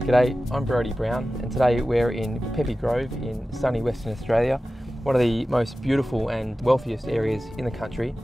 G'day, I'm Brodie Brown and today we're in Peppy Grove in sunny Western Australia, one of the most beautiful and wealthiest areas in the country.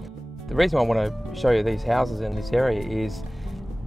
The reason I want to show you these houses in this area is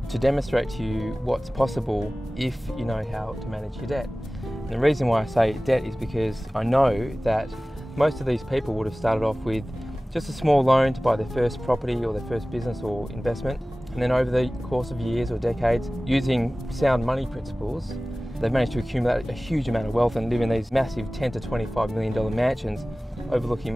to demonstrate to you what's possible if you know how to manage your debt. And the reason why I say debt is because I know that most of these people would have started off with just a small loan to buy their first property or their first business or investment and then over the course of years or decades, using sound money principles, they've managed to accumulate a huge amount of wealth and live in these massive 10 to 25 million dollar mansions overlooking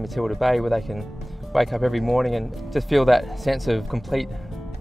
Matilda Bay where they can wake up every morning and just feel that sense of complete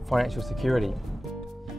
financial security.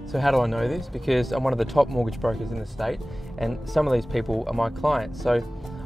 So how do I know this? Because I'm one of the top mortgage brokers in the state and some of these people are my clients. So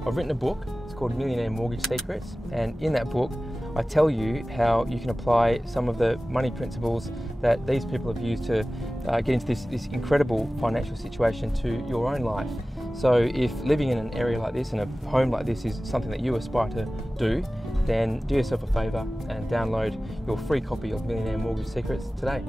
I've written a book, called Millionaire Mortgage Secrets and in that book I tell you how you can apply some of the money principles that these people have used to uh, get into this, this incredible financial situation to your own life. So if living in an area like this and a home like this is something that you aspire to do, then do yourself a favour and download your free copy of Millionaire Mortgage Secrets today.